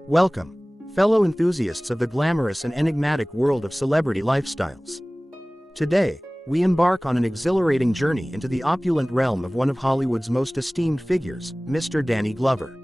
Welcome, fellow enthusiasts of the glamorous and enigmatic world of celebrity lifestyles. Today, we embark on an exhilarating journey into the opulent realm of one of Hollywood's most esteemed figures, Mr. Danny Glover.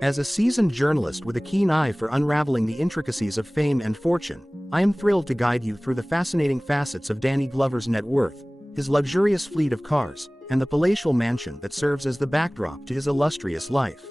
As a seasoned journalist with a keen eye for unraveling the intricacies of fame and fortune, I am thrilled to guide you through the fascinating facets of Danny Glover's net worth, his luxurious fleet of cars, and the palatial mansion that serves as the backdrop to his illustrious life.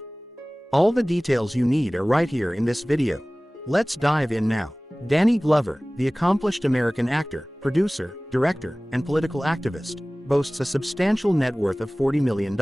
All the details you need are right here in this video. Let's dive in now. Danny Glover, the accomplished American actor, producer, director, and political activist, boasts a substantial net worth of $40 million.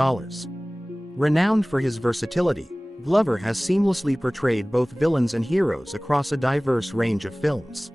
Renowned for his versatility, Glover has seamlessly portrayed both villains and heroes across a diverse range of films.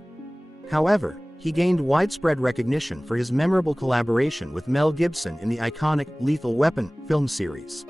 However, he gained widespread recognition for his memorable collaboration with Mel Gibson in the iconic Lethal Weapon film series.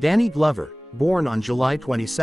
Danny Glover, born on July 22,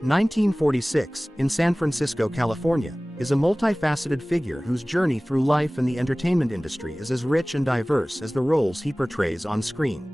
1946, in San Francisco, California, is a multifaceted figure whose journey through life and the entertainment industry is as rich and diverse as the roles he portrays on screen.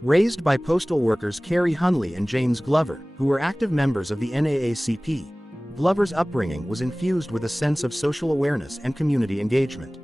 Raised by postal workers Carrie Hunley and James Glover, who were active members of the NAACP, Glover's upbringing was infused with a sense of social awareness and community engagement.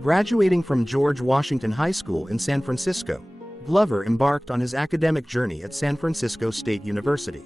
Graduating from George Washington High School in San Francisco, Glover embarked on his academic journey at San Francisco State University.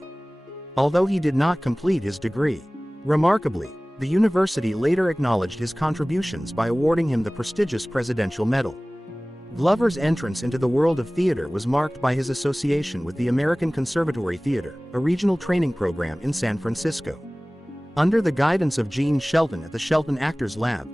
Although he did not complete his degree, remarkably, the university later acknowledged his contributions by awarding him the prestigious Presidential Medal. Glover's entrance into the world of theater was marked by his association with the American Conservatory Theater, a regional training program in San Francisco. Under the guidance of Jean Shelton at the Shelton Actors Lab,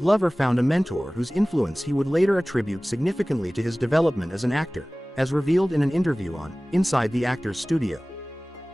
Glover found a mentor whose influence he would later attribute significantly to his development as an actor, as revealed in an interview on Inside the Actors Studio.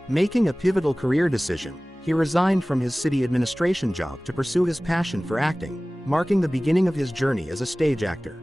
Making a pivotal career decision, he resigned from his city administration job to pursue his passion for acting, marking the beginning of his journey as a stage actor.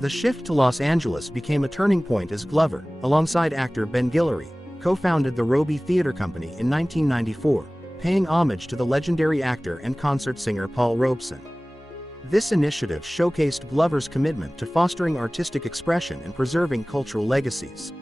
The shift to Los Angeles became a turning point as Glover, alongside actor Ben Guillory, co-founded the Robey Theater Company in 1994, paying homage to the legendary actor and concert singer Paul Robeson. This initiative showcased Glover's commitment to fostering artistic expression and preserving cultural legacies.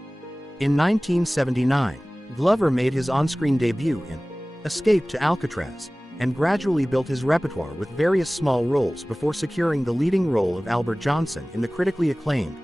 In 1979, Glover made his on-screen debut in Escape to Alcatraz, and gradually built his repertoire with various small roles before securing the leading role of Albert Johnson in the critically acclaimed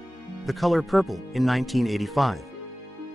The Color Purple in 1985.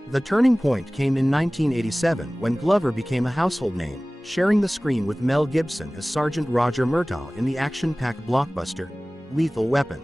The turning point came in 1987 when Glover became a household name, sharing the screen with Mel Gibson as Sergeant Roger Murtaugh in the action-packed blockbuster, Lethal Weapon.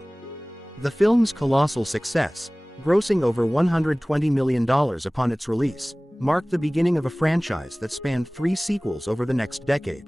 The film's colossal success, grossing over $120 million upon its release, marked the beginning of a franchise that spanned three sequels over the next decade.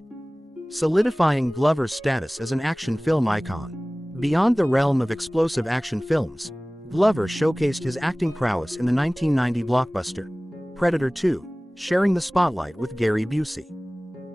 Solidifying Glover's status as an action film icon. Beyond the realm of explosive action films, Glover showcased his acting prowess in the 1990 blockbuster, Predator 2, sharing the spotlight with Gary Busey.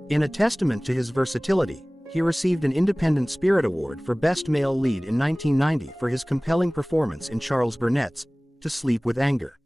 In a testament to his versatility, he received an Independent Spirit Award for Best Male Lead in 1990 for his compelling performance in Charles Burnett's To Sleep with Anger.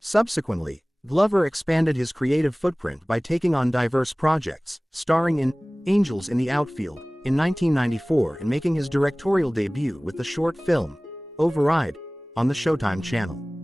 Subsequently, Glover expanded his creative footprint by taking on diverse projects, starring in Angels in the Outfield in 1994 and making his directorial debut with the short film Override on the Showtime channel.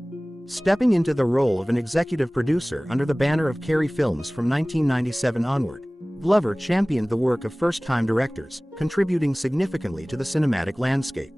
Stepping into the role of an executive producer under the banner of Carrie Films from 1997 onward, Glover championed the work of first-time directors, contributing significantly to the cinematic landscape.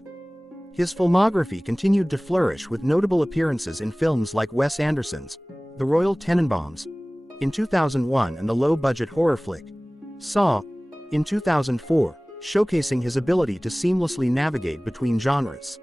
His filmography continued to flourish with notable appearances in films like Wes Anderson's The Royal Tenenbaums in 2001 and the low-budget horror flick Saw in 2004, showcasing his ability to seamlessly navigate between genres.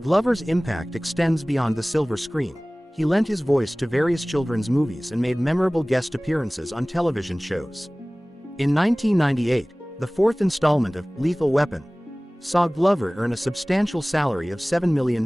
Glover's impact extends beyond the silver screen. He lent his voice to various children's movies and made memorable guest appearances on television shows. In 1998, the fourth installment of Lethal Weapon saw Glover earn a substantial salary of $7 million,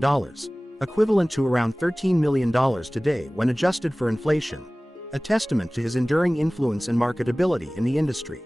equivalent to around $13 million today when adjusted for inflation, a testament to his enduring influence and marketability in the industry.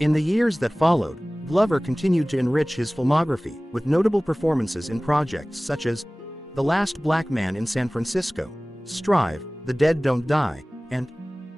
In the years that followed, Glover continued to enrich his filmography with notable performances in projects such as The Last Black Man in San Francisco, Strive, The Dead Don't Die, and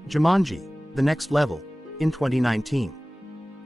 Jumanji, The Next Level in 2019.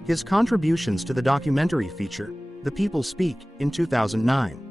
His contributions to the documentary feature, The People Speak, in 2009.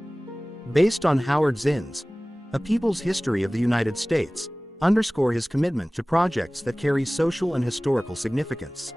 Based on Howard Zinn's A People's History of the United States, underscore his commitment to projects that carry social and historical significance.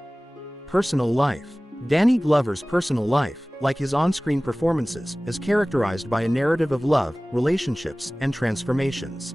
Personal life. Danny Glover's personal life, like his on-screen performances, is characterized by a narrative of love, relationships, and transformations.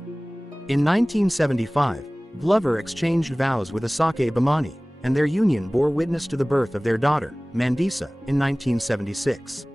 In 1975, Glover exchanged vows with Asake Bomani, and their union bore witness to the birth of their daughter, Mandisa, in 1976.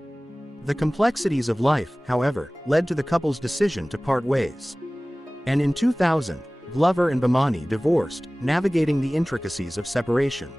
The complexities of life, however, led to the couple's decision to part ways. And in 2000, Glover and Bomani divorced, navigating the intricacies of separation.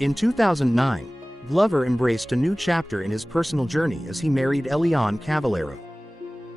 In 2009, Glover embraced a new chapter in his personal journey as he married Eliane Cavalleiro.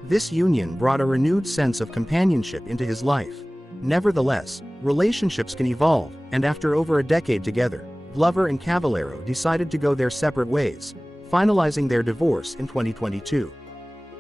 This union brought a renewed sense of companionship into his life. Nevertheless, relationships can evolve, and after over a decade together, Glover and Cavalleiro decided to go their separate ways, finalizing their divorce in 2022.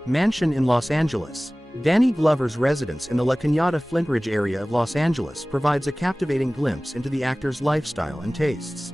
Mansion in Los Angeles. Danny Glover's residence in the La Cañada Flintridge area of Los Angeles provides a captivating glimpse into the actor's lifestyle and tastes.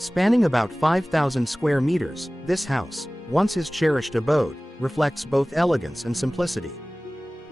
Spanning about 5,000 square meters, this house, once his cherished abode, reflects both elegance and simplicity.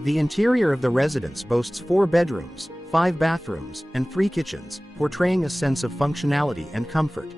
The interior of the residence boasts four bedrooms, five bathrooms, and three kitchens, portraying a sense of functionality and comfort.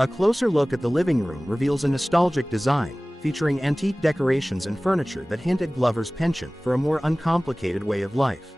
A closer look at the living room reveals a nostalgic design, featuring antique decorations and furniture that hint at Glover's penchant for a more uncomplicated way of life.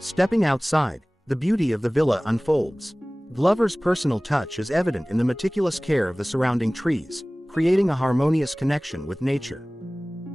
Stepping outside, the beauty of the villa unfolds. Glover's personal touch is evident in the meticulous care of the surrounding trees, creating a harmonious connection with nature.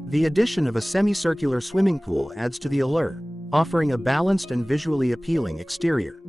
The addition of a semicircular swimming pool adds to the allure, offering a balanced and visually appealing exterior.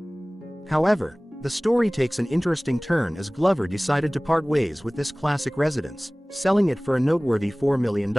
However, the story takes an interesting turn as Glover decided to part ways with this classic residence, selling it for a noteworthy $4 million.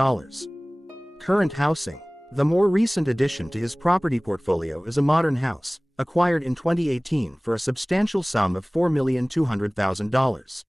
Current housing. The more recent addition to his property portfolio is a modern house, acquired in 2018 for a substantial sum of $4,200,000.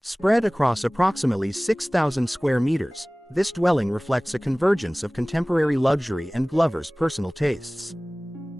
Spread across approximately 6,000 square meters, this dwelling reflects a convergence of contemporary luxury and Glover's personal tastes.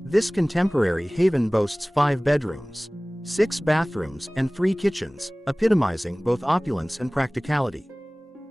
This contemporary haven boasts five bedrooms, six bathrooms, and three kitchens, epitomizing both opulence and practicality.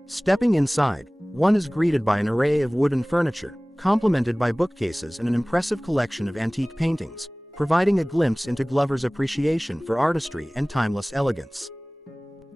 Stepping inside, one is greeted by an array of wooden furniture, complemented by bookcases and an impressive collection of antique paintings, providing a glimpse into Glover's appreciation for artistry and timeless elegance.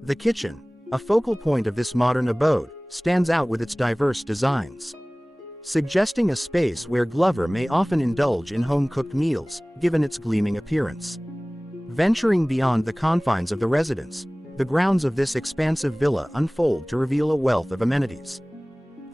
The kitchen, a focal point of this modern abode, stands out with its diverse designs. Suggesting a space where Glover may often indulge in home-cooked meals, given its gleaming appearance. Venturing beyond the confines of the residence, the grounds of this expansive villa unfold to reveal a wealth of amenities.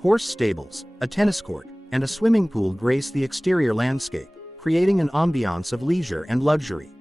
Horse stables, a tennis court, and a swimming pool grace the exterior landscape, creating an ambiance of leisure and luxury.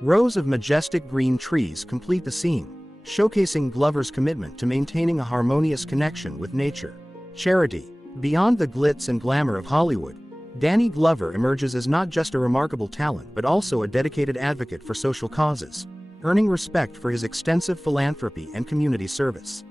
Rows of majestic green trees complete the scene, showcasing Glover's commitment to maintaining a harmonious connection with nature. Charity. Beyond the glitz and glamour of Hollywood, Danny Glover emerges as not just a remarkable talent but also a dedicated advocate for social causes, earning respect for his extensive philanthropy and community service.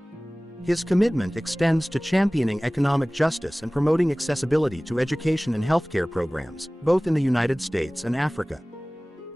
His commitment extends to championing economic justice and promoting accessibility to education and healthcare programs, both in the United States and Africa.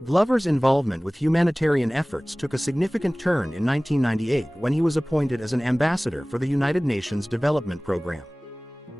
Glover's involvement with humanitarian efforts took a significant turn in 1998 when he was appointed as an ambassador for the United Nations Development Program.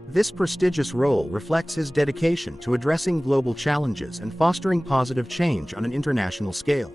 This prestigious role reflects his dedication to addressing global challenges and fostering positive change on an international scale.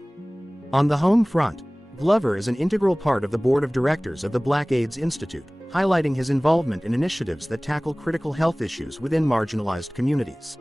On the home front, Glover is an integral part of the board of directors of the Black AIDS Institute, highlighting his involvement in initiatives that tackle critical health issues within marginalized communities.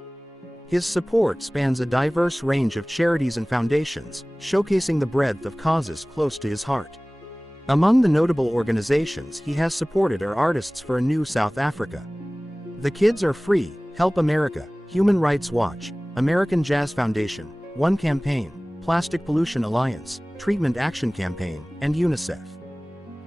His support spans a diverse range of charities and foundations, showcasing the breadth of causes close to his heart. Among the notable organizations he has supported are Artists for a New South Africa. The Kids Are Free, Help America, Human Rights Watch, American Jazz Foundation, One Campaign, Plastic Pollution Alliance, Treatment Action Campaign, and UNICEF.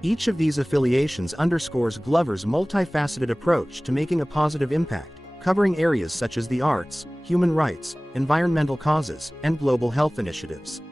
Each of these affiliations underscores Glover's multifaceted approach to making a positive impact, covering areas such as the arts, human rights, environmental causes, and global health initiatives.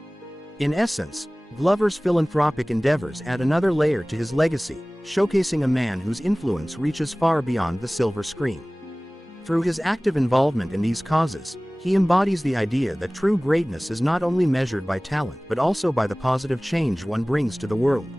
In essence, Glover's philanthropic endeavors add another layer to his legacy, showcasing a man whose influence reaches far beyond the silver screen. Through his active involvement in these causes, he embodies the idea that true greatness is not only measured by talent but also by the positive change one brings to the world.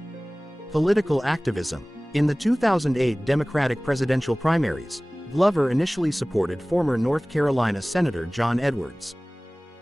Political activism. In the 2008 Democratic presidential primaries, Glover initially supported former North Carolina Senator John Edwards.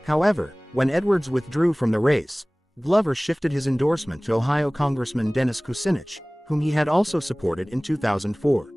However, when Edwards withdrew from the race, Glover shifted his endorsement to Ohio Congressman Dennis Kucinich, whom he had also supported in 2004.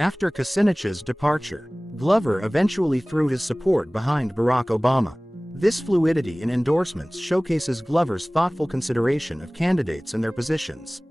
After Kucinich's departure, Glover eventually threw his support behind Barack Obama. This fluidity in endorsements showcases Glover's thoughtful consideration of candidates and their positions.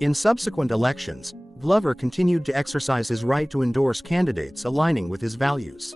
In subsequent elections, Glover continued to exercise his right to endorse candidates aligning with his values.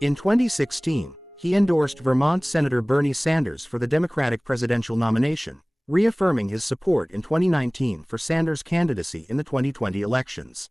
In 2016, he endorsed Vermont Senator Bernie Sanders for the Democratic presidential nomination, reaffirming his support in 2019 for Sanders' candidacy in the 2020 elections.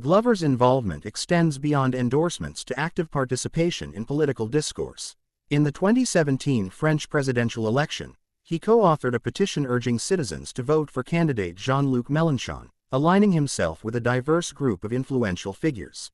Glover's involvement extends beyond endorsements to active participation in political discourse. In the 2017 French presidential election, he co-authored a petition urging citizens to vote for candidate Jean-Luc Mélenchon, aligning himself with a diverse group of influential figures.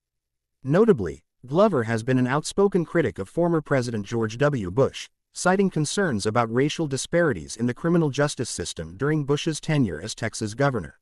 Notably, Glover has been an outspoken critic of former President George W. Bush, citing concerns about racial disparities in the criminal justice system during Bush's tenure as Texas governor.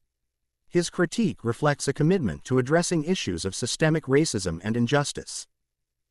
His critique reflects a commitment to addressing issues of systemic racism and injustice.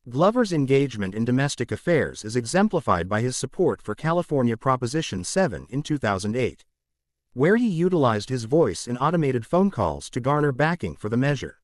Glover's engagement in domestic affairs is exemplified by his support for California Proposition 7 in 2008, where he utilized his voice in automated phone calls to garner backing for the measure.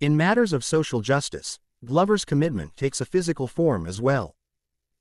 In matters of social justice, Glover's commitment takes a physical form as well.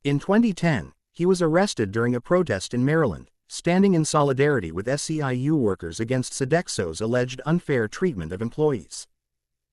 In 2010, he was arrested during a protest in Maryland, standing in solidarity with SEIU workers against Sodexo's alleged unfair treatment of employees.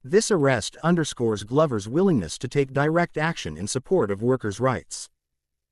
This arrest underscores Glover's willingness to take direct action in support of workers' rights.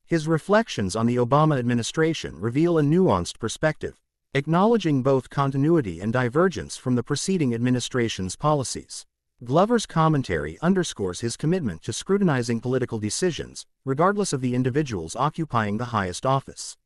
His reflections on the Obama administration reveal a nuanced perspective, acknowledging both continuity and divergence from the preceding administration's policies. Glover's commentary underscores his commitment to scrutinizing political decisions, regardless of the individuals occupying the highest office.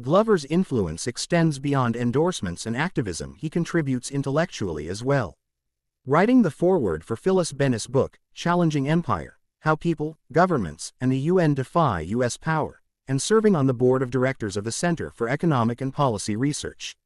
Glover's influence extends beyond endorsements and activism he contributes intellectually as well. Writing the foreword for Phyllis Bennis' book, Challenging Empire, How People, Governments, and the UN Defy U.S. Power, and serving on the board of directors of the Center for Economic and Policy Research.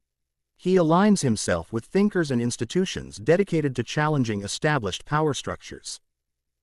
He aligns himself with thinkers and institutions dedicated to challenging established power structures.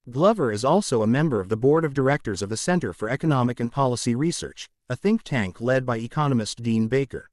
Glover is also a member of the board of directors of the Center for Economic and Policy Research, a think tank led by economist Dean Baker.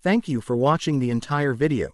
Thank you for watching the entire video.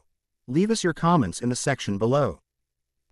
Leave us your comments in the section below.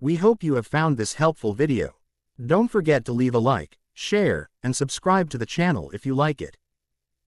We hope you have found this helpful video. Don't forget to leave a like, share, and subscribe to the channel if you like it.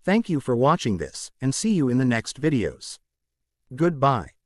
Thank you for watching this, and see you in the next videos. Goodbye.